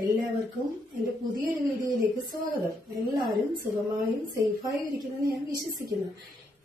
എല്ലാവർക്കും എന്റെ പുതിയൊരു വീഡിയോയിലേക്ക് സ്വാഗതം. എല്ലാവരും സുഖമായും സേഫായും ഇരിക്കുന്നെന്ന് ഞാൻ വിശ്വസിക്കുന്നു.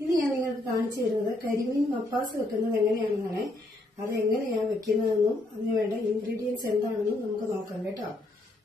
ഇന്ന് ഞാൻ നിങ്ങൾക്ക് കാണിച്ചു തരുന്നത് കരിമീൻ മപ്പാസ് വെക്കുന്നത് എങ്ങനെയാണെന്നാണ്. അത് എങ്ങനെയാണ് വെക്കുന്നതെന്നും അതിനുവേണ്ട ഇൻഗ്രീഡിയൻസ് എന്താണെന്നും നമുക്ക് നോക്കാം കേട്ടോ.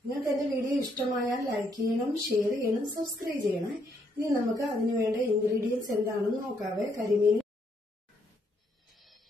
നിങ്ങൾക്ക് എന്റെ വീഡിയോ ഇഷ്ടമായാൽ ലൈക്ക് ചെയ്യണം ഷെയർ ചെയ്യണം സബ്സ്ക്രൈബ് ചെയ്യണം. ഇനി നമുക്ക് അതിനുവേണ്ട ഇൻഗ്രീഡിയൻസ് എന്താണെന്ന് നോക്കാവേ. കരിമീൻ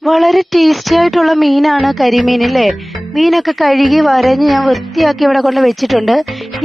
വളരെ ടേസ്റ്റി ആയിട്ടുള്ള മീനാണ് കരിമീൻ അല്ലേ മീനൊക്കെ കഴുകി വരഞ്ഞ് ഞാൻ വൃത്തിയാക്കി ഇവിടെ കൊണ്ട് വെച്ചിട്ടുണ്ട്.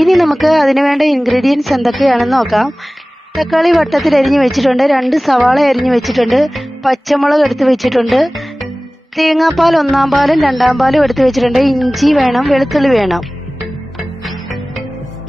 ഇനി നമുക്ക് അതിന് വേണ്ട ഇൻഗ്രീഡിയൻസ് എന്തൊക്കെയാണെന്ന് നോക്കാം. തക്കാളി വട്ടത്തിൽ അരിഞ്ഞ് വെച്ചിട്ടുണ്ട്. രണ്ട് സവാള അരിഞ്ഞ് വെച്ചിട്ടുണ്ട്. പച്ചമുളക് എടുത്ത് വെച്ചിട്ടുണ്ട്. തേങ്ങാപ്പാൽ ഒന്നാം പാലും രണ്ടാം പാലും എടുത്ത് വെച്ചിട്ടുണ്ട്. ഇഞ്ചി വേണം വെളുത്തുള്ളി വേണം.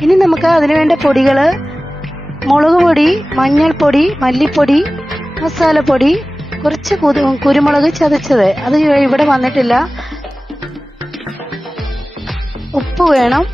ഇനി നമുക്ക് അതിന് വേണ്ട പൊടികൾ മുളക് പൊടി മഞ്ഞൾപ്പൊടി മല്ലിപ്പൊടി മസാലപ്പൊടി കുറച്ച് കുരു- കുരുമുളക് ചതച്ചത്. അത് ഇവിടെ വന്നിട്ടില്ല. ഉപ്പ് വേണം.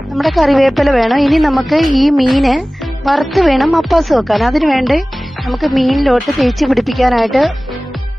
നമ്മുടെ കറിവേപ്പില വേണം. ഇനി നമുക്ക് ഈ മീന് വറുത്ത് വേണം അപ്പാസ് വെക്കാൻ. അതിനു വേണ്ടി നമുക്ക് മീനിലോട്ട് തേച്ച് പിടിപ്പിക്കാനായിട്ട്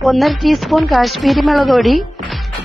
ഒന്നര ടീസ്പൂൺ കാശ്മീരി മുളക് പൊടി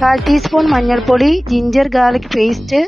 കാൽ ടീസ്പൂൺ മഞ്ഞൾപ്പൊടി ജിഞ്ചർ ഗാർലിക് പേസ്റ്റ്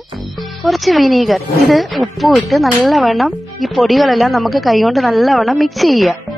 കുറച്ച് വിനീഗർ. ഇത് ഉപ്പും ഇട്ട് നല്ലവണ്ണം ഈ പൊടികളെല്ലാം നമുക്ക് കൈകൊണ്ട് നല്ലവണ്ണം മിക്സ് ചെയ്യാം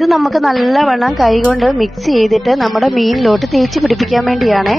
ഇത് നമുക്ക് നല്ലവണ്ണം കൈകൊണ്ട് മിക്സ് ചെയ്തിട്ട് നമ്മുടെ മീനിലോട്ട് തേച്ച് പിടിപ്പിക്കാൻ വേണ്ടിയാണേ.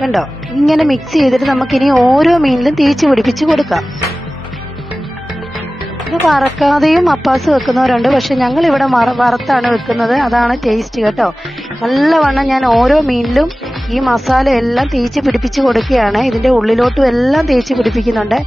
കണ്ടോ? ഇങ്ങനെ മിക്സ് ചെയ്തിട്ട് നമുക്കിനി ഓരോ മീനിലും തേച്ച് പിടിപ്പിച്ച് കൊടുക്കാം. ഇത് വറക്കാതെയും അപ്പാസ് വെക്കുന്നവരുണ്ട്. പക്ഷെ ഞങ്ങൾ ഇവിടെ വറുത്താണ് വെക്കുന്നത്. അതാണ് ടേസ്റ്റ് കേട്ടോ. നല്ലവണ്ണം ഞാൻ ഓരോ മീനിലും ഈ മസാല എല്ലാം തേച്ച് പിടിപ്പിച്ച് കൊടുക്കുകയാണ്. ഇതിന്റെ ഉള്ളിലോട്ടും എല്ലാം തേച്ച് പിടിപ്പിക്കുന്നുണ്ട്.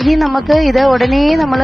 ഇനി നമുക്ക് ഇത് ഉടനെ നമ്മൾ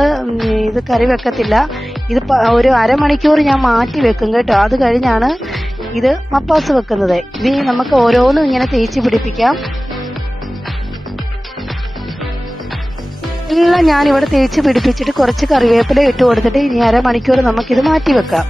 ഇത് കറി വെക്കത്തില്ല. ഇത് ഒരു അരമണിക്കൂർ ഞാൻ മാറ്റി വെക്കും കേട്ടോ. അത് കഴിഞ്ഞാണ് ഇത് മപ്പാസ് വെക്കുന്നത്. ഇത് നമുക്ക് ഓരോന്നും ഇങ്ങനെ തേച്ച് പിടിപ്പിക്കാം. എല്ലാം ഞാൻ ഇവിടെ തേച്ച് പിടിപ്പിച്ചിട്ട് കുറച്ച് കറിവേപ്പില ഇട്ട് കൊടുത്തിട്ട് ഇനി അരമണിക്കൂർ നമുക്കിത് മാറ്റി വെക്കാം.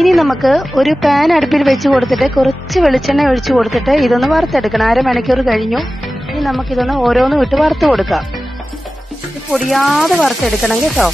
ഇനി നമുക്ക് ഒരു പാൻ അടുപ്പിൽ വെച്ച് കൊടുത്തിട്ട് കുറച്ച് വെളിച്ചെണ്ണ ഒഴിച്ചു കൊടുത്തിട്ട് ഇതൊന്ന് വറുത്തെടുക്കണം. അരമണിക്കൂർ കഴിഞ്ഞു. ഇനി നമുക്കിതൊന്ന് ഓരോന്നും ഇട്ട് വറുത്ത് കൊടുക്കാം. പൊടിയാതെ വറുത്തെടുക്കണം കേട്ടോ.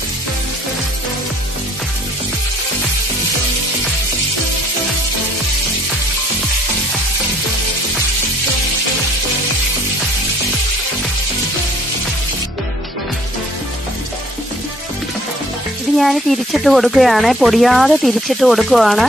ഞാൻ തിരിച്ചിട്ട് കൊടുക്കുകയാണ്. പൊടിയാതെ തിരിച്ചിട്ട് കൊടുക്കുകയാണ്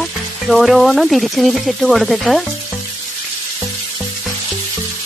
ഓരോന്നും തിരിച്ച് തിരിച്ചിട്ട് കൊടുത്തിട്ട്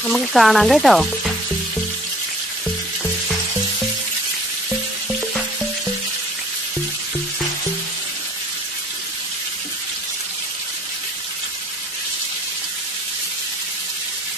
നമുക്ക് കാണാം കേട്ടോ.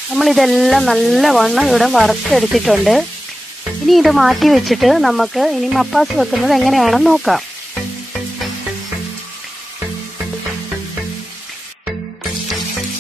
നമ്മളിതെല്ലാം നല്ല വണ്ണം ഇവിടെ വറുത്തെടുത്തിട്ടുണ്ട്. ഇനി ഇത് മാറ്റി വെച്ചിട്ട് നമുക്ക് ഇനി മപ്പാസ് വെക്കുന്നത് എങ്ങനെയാണെന്ന് നോക്കാം.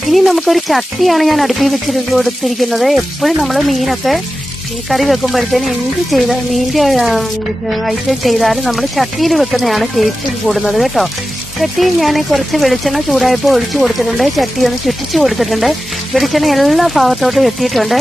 ഇനി നമുക്കൊരു ചട്ടിയാണ് ഞാൻ അടുപ്പിൽ വെച്ചിട്ട് കൊടുത്തിരിക്കുന്നത്. എപ്പോഴും നമ്മൾ മീനൊക്കെ കറി വെക്കുമ്പോഴത്തേനും എന്ത് ചെയ്ത മീന്റെ ഐറ്റം ചെയ്താലും നമ്മൾ ചട്ടിയിൽ വെക്കുന്നതാണ് ടേസ്റ്റ് കൂടുന്നത് കേട്ടോ. ചട്ടിയിൽ ഞാൻ കുറച്ച് വെളിച്ചെണ്ണ ചൂടായപ്പോൾ ഒഴിച്ചു കൊടുത്തിട്ടുണ്ട്. ചട്ടി ഒന്ന് ചുറ്റിച്ചു കൊടുത്തിട്ടുണ്ട്. വെളിച്ചെണ്ണ എല്ലാ ഭാഗത്തോട്ടും എത്തിയിട്ടുണ്ട്.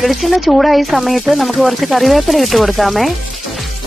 വെളിച്ചെണ്ണ ചൂടായ സമയത്ത് നമുക്ക് കുറച്ച് കറിവേപ്പില ഇട്ട് കൊടുക്കാമേ.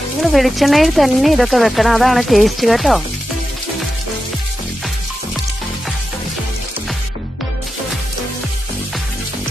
നിങ്ങൾ വെളിച്ചെണ്ണയിൽ തന്നെ ഇതൊക്കെ വെക്കണം. അതാണ് ടേസ്റ്റ് കേട്ടോ.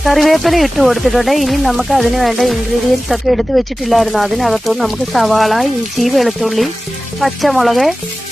കറിവേപ്പില ഇട്ട് കൊടുത്തിട്ടുണ്ട്. ഇനി നമുക്ക് അതിന് വേണ്ട ഇൻഗ്രീഡിയൻസ് ഒക്കെ എടുത്ത് വെച്ചിട്ടില്ലായിരുന്നു. അതിനകത്തുനിന്ന് നമുക്ക് സവാള ഇഞ്ചി വെളുത്തുള്ളി പച്ചമുളക്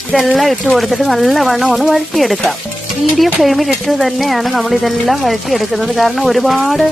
ഇതെല്ലാം ഇട്ട് കൊടുത്തിട്ട് നല്ലവണ്ണം ഒന്ന് വഴറ്റിയെടുക്കാം. മീഡിയം ഫ്ലെയിമിൽ ഇട്ട് തന്നെയാണ് നമ്മൾ ഇതെല്ലാം വഴറ്റിയെടുക്കുന്നത്. കാരണം ഒരുപാട്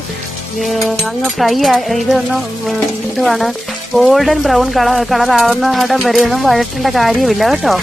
അങ്ങ് ഫ്രൈ ഇതൊന്നും എന്തുവാണ് ഗോൾഡൻ ബ്രൗൺ കളർ കളർ വരെ വരെയൊന്നും വഴറ്റേണ്ട കാര്യമില്ല കേട്ടോ?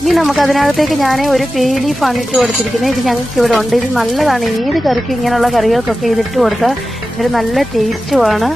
ഇനി നമുക്ക് അതിനകത്തേക്ക് ഞാൻ ഒരു പേ ലീഫാണ് ഇട്ട് കൊടുത്തിരിക്കുന്നത്. ഇത് ഞങ്ങൾക്ക് ഇവിടെ ഉണ്ട്. ഇത് നല്ലതാണ്. ഏത് കറിക്കും ഇങ്ങനെയുള്ള കറികൾക്കൊക്കെ ഇത് ഇട്ട് കൊടുത്താൽ ഒരു നല്ല ടേസ്റ്റുമാണ്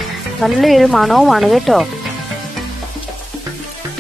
നല്ലൊരു മണവുമാണ് കേട്ടോ?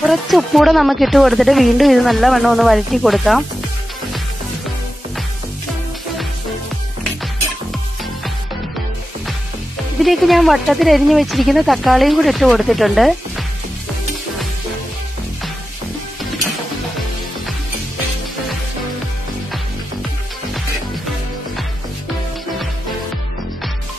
കുറച്ച് ഉപ്പൂടെ നമുക്ക് ഇട്ട് കൊടുത്തിട്ട് വീണ്ടും ഇത് നല്ല നല്ലവണ്ണം ഒന്ന് വഴറ്റി കൊടുക്കാം. ഇതിലേക്ക് ഞാൻ വട്ടത്തിൽ എരിഞ്ഞു വെച്ചിരിക്കുന്ന തക്കാളിയും കൂടി ഇട്ട് കൊടുത്തിട്ടുണ്ട്.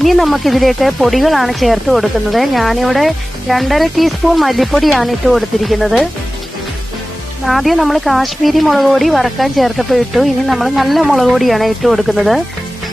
ഇനി നമുക്കിതിലേക്ക് പൊടികളാണ് ചേർത്ത് കൊടുക്കുന്നത്. ഞാനിവിടെ രണ്ടര ടീസ്പൂൺ മല്ലിപ്പൊടിയാണ് ഇട്ട് കൊടുത്തിരിക്കുന്നത്. ആദ്യം നമ്മൾ കാശ്മീരി മുളക് പൊടി വറക്കാൻ ചേർത്തപ്പോൾ ഇട്ടു. ഇനി നമ്മൾ നല്ല മുളക് പൊടിയാണ് ഇട്ട് കൊടുക്കുന്നത്.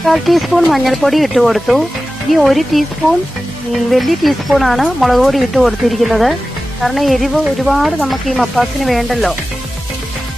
കാൽ ടീസ്പൂൺ മഞ്ഞൾപ്പൊടി ഇട്ട് കൊടുത്തു. ഇനി ഒരു ടീസ്പൂൺ വലിയ ടീസ്പൂണാണ് മുളക് പൊടി ഇട്ട് കൊടുത്തിരിക്കുന്നത്. കാരണം എരിവ് ഒരുപാട് നമുക്ക് ഈ മപ്പാസിന് വേണ്ടല്ലോ.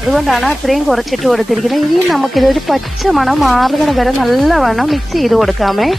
അതുകൊണ്ടാണ് അത്രയും കുറച്ചിട്ട് കൊടുത്തിരിക്കുന്നത്. ഇനി നമുക്കിത് ഒരു പച്ച മണം മാറുന്നത് വരെ നല്ലവണ്ണം മിക്സ് ചെയ്ത് കൊടുക്കാമേ.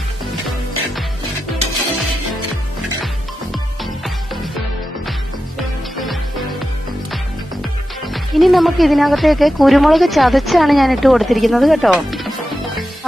ഇനി നമുക്ക് ഇതിനകത്തേക്ക് കുരുമുളക് ചതച്ചാണ് ഞാൻ ഇട്ട് കൊടുത്തിരിക്കുന്നത് കേട്ടോ.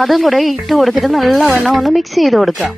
അതും കൂടെ ഇട്ട് കൊടുത്തിട്ട് നല്ലവണ്ണം ഒന്ന് മിക്സ് ചെയ്ത് കൊടുക്കാം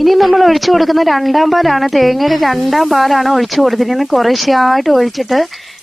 ഇനി നമ്മൾ ഒഴിച്ചു കൊടുക്കുന്ന രണ്ടാം പാലാണ് തേങ്ങയുടെ രണ്ടാം പാലാണ് ഒഴിച്ചു കൊടുത്തിരിക്കുന്നത്. കുറേശ്ശെയായിട്ട് ഒഴിച്ചിട്ട്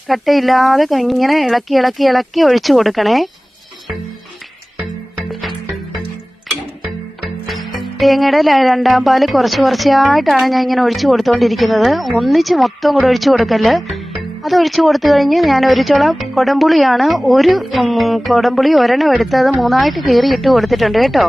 കട്ടയില്ലാതെ ഇങ്ങനെ ഇളക്കി ഇളക്കി ഇളക്കി ഒഴിച്ചു കൊടുക്കണേ. തേങ്ങയുടെ രണ്ടാം പാൽ കുറച്ച് കുറച്ചായിട്ടാണ് ഞാൻ ഇങ്ങനെ ഒഴിച്ചു കൊടുത്തോണ്ടിരിക്കുന്നത്. ഒന്നിച്ച് മൊത്തം കൂടെ ഒഴിച്ചു കൊടുക്കൽ. അത് ഒഴിച്ചു കൊടുത്തു കഴിഞ്ഞ് ഞാൻ ഒരു ചുള കൊടംപുളിയാണ് ഒരു കൊടംപുളി ഒരെണ്ണം എടുത്ത് അത് മൂന്നായിട്ട് കീറി ഇട്ട് കൊടുത്തിട്ടുണ്ട് കേട്ടോ.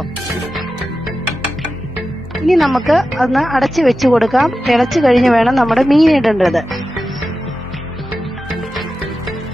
ഇനി നമുക്ക് അന്ന് അടച്ചു വെച്ച് കൊടുക്കാം. തിളച്ചു കഴിഞ്ഞ് വേണം നമ്മുടെ മീൻ ഇടേണ്ടത്.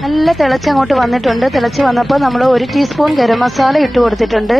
നല്ല തിളച്ചങ്ങോട്ട് വന്നിട്ടുണ്ട്. തിളച്ച് വന്നപ്പോൾ നമ്മൾ ഒരു ടീസ്പൂൺ ഗരം മസാല ഇട്ട് കൊടുത്തിട്ടുണ്ട്.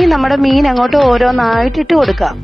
ഇനി നമ്മുടെ മീൻ അങ്ങോട്ട് ഓരോന്നായിട്ട് ഇട്ട് കൊടുക്കാം.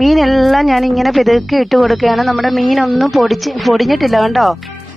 മീനെല്ലാം ഞാൻ ഇങ്ങനെ പിതുക്കി ഇട്ട് കൊടുക്കുകയാണ്. നമ്മുടെ മീനൊന്നും പൊടിച്ച് പൊടിഞ്ഞിട്ടില്ല കണ്ടോ?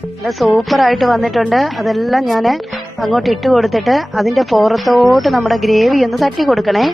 നല്ല സൂപ്പറായിട്ട് വന്നിട്ടുണ്ട്. അതെല്ലാം ഞാൻ അങ്ങോട്ട് ഇട്ട് കൊടുത്തിട്ട് അതിന്റെ പുറത്തോട്ട് നമ്മുടെ ഗ്രേവി ഒന്ന് തട്ടി കൊടുക്കണേ.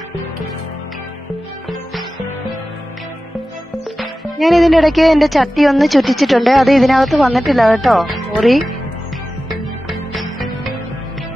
ഞാൻ ഇതിന്റെ ഇടയ്ക്ക് എന്റെ ചട്ടി ഒന്ന് ചുറ്റിച്ചിട്ടുണ്ട്. അത് ഇതിനകത്ത് വന്നിട്ടില്ല കേട്ടോ. സോറി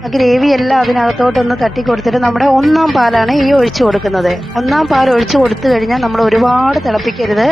ആ ഗ്രേവി എല്ലാം അതിനകത്തോട്ടൊന്ന് തട്ടി കൊടുത്തിട്ട് നമ്മുടെ ഒന്നാം പാലാണ് ഈ ഒഴിച്ചു കൊടുക്കുന്നത്. ഒന്നാം പാൽ ഒഴിച്ചു കൊടുത്തു കഴിഞ്ഞാൽ നമ്മൾ ഒരുപാട് തിളപ്പിക്കരുത്.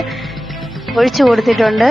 ഒഴിച്ചു കൊടുത്തിട്ടുണ്ട്.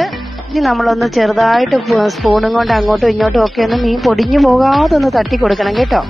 ഇനി നമ്മളൊന്ന് ചെറുതായിട്ട് സ്പൂണും കൊണ്ട് അങ്ങോട്ടും ഇങ്ങോട്ടും ഒക്കെ ഒന്ന് മീൻ പൊടിഞ്ഞു പോകാതെ ഒന്ന് തട്ടി കൊടുക്കണം കേട്ടോ.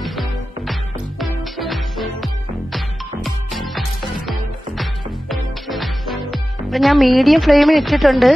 അപ്പൊ ഞാൻ മീഡിയം ഫ്ലെയിമിൽ ഇട്ടിട്ടുണ്ട്.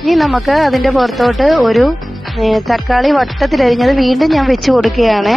ഇനി നമുക്ക് അതിന്റെ പുറത്തോട്ട് ഒരു തക്കാളി വട്ടത്തിലരിഞ്ഞത് വീണ്ടും ഞാൻ വെച്ച് കൊടുക്കുകയാണ്.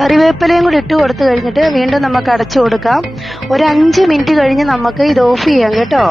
കറിവേപ്പിലയും കൂടി ഇട്ട് കൊടുത്തു കഴിഞ്ഞിട്ട് വീണ്ടും നമുക്ക് അടച്ചു കൊടുക്കാം. ഒരു അഞ്ച് മിനിറ്റ് കഴിഞ്ഞ് നമുക്ക് ഇത് ഓഫ് ചെയ്യാം കേട്ടോ.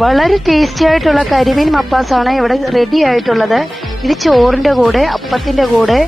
വളരെ ടേസ്റ്റി ആയിട്ടുള്ള കരിമീൻ മപ്പാസാണ് ഇവിടെ റെഡി ആയിട്ടുള്ളത്. ഇത് ചോറിന്റെ കൂടെ അപ്പത്തിന്റെ കൂടെ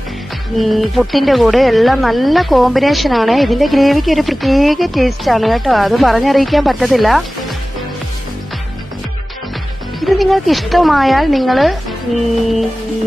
പുട്ടിന്റെ കൂടെ എല്ലാം നല്ല കോമ്പിനേഷൻ ആണ്. ഇതിന്റെ ഗ്രേവിക്ക് ഒരു പ്രത്യേക ടേസ്റ്റ് ആണ് കേട്ടോ. അത് പറഞ്ഞറിയിക്കാൻ പറ്റത്തില്ല. ഇത് നിങ്ങൾക്ക് ഇഷ്ടമായാൽ നിങ്ങൾ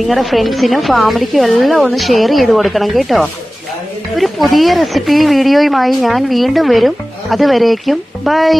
നിങ്ങളുടെ ഫ്രണ്ട്സിനും ഫാമിലിക്കും എല്ലാം ഒന്ന് ഷെയർ ചെയ്ത് കൊടുക്കണം കേട്ടോ. ഒരു പുതിയ റെസിപ്പി വീഡിയോയുമായി ഞാൻ വീണ്ടും വരും. അതുവരേക്കും. ബൈ.